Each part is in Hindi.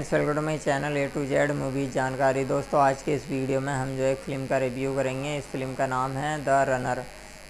Friends welcome to my channel A to Z movie जानकारी दोस्तों, आज के इस वीडियो में हम जो एक फ़िल्म का रिव्यू करेंगे। इस फ़िल्म का नाम है द रनर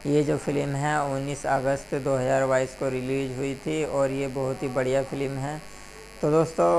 ये जो फ़िल्म है 19 अगस्त 2022 को रिलीज़ हुई थी और ये बहुत ही बढ़िया फ़िल्म है। तो दोस्तों,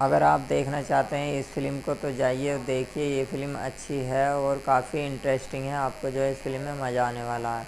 अगर आप देखना चाहते हैं इस फ़िल्म को तो जाइए और देखिए, ये फ़िल्म अच्छी है और काफ़ी इंटरेस्टिंग है। आपको जो है इस फ़िल्म में मज़ा आने वाला है।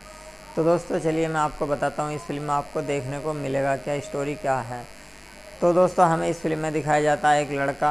तो दोस्तों, चलिए मैं आपको बताता हूँ, इस फ़िल्म में आपको देखने को मिलेगा क्या स्टोरी क्या है। तो दोस्तों, हमें इस फ़िल्म में दिखाया जाता है एक लड़का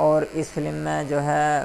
और इस फ़िल्म में जो है,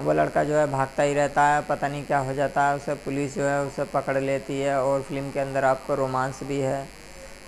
वो लड़का जो है भागता ही रहता है, पता नहीं क्या हो जाता है, उसे पुलिस जो है, उसे पकड़ लेती है और फ़िल्म के अंदर आपको रोमांस भी है।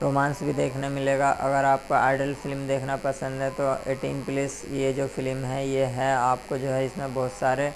रोमांस भी देखने मिलेगा। अगर आपको आइडल फ़िल्म देखना पसंद है तो एटीन प्लस ये जो फ़िल्म है, ये है आपको जो है, इसमें बहुत सारे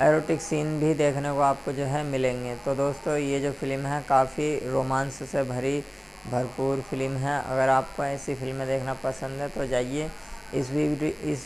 एरोटिक सीन भी देखने को आपको जो है मिलेंगे। तो दोस्तों, ये जो फ़िल्म है, काफ़ी रोमांस से भरी भरपूर फ़िल्म है। अगर आपको ऐसी फ़िल्में देखना पसंद है तो जाइए। इस इस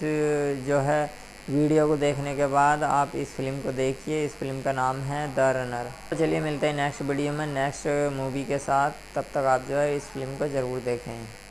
जो है, वीडियो को देखने के बाद आप इस फ़िल्म को देखिए। इस फ़िल्म का नाम है द रनर तो चलिए मिलते हैं नेक्स्ट वीडियो में नेक्स्ट मूवी के साथ। तब तक आप जो है, इस फ़िल्म को ज़रूर देखें।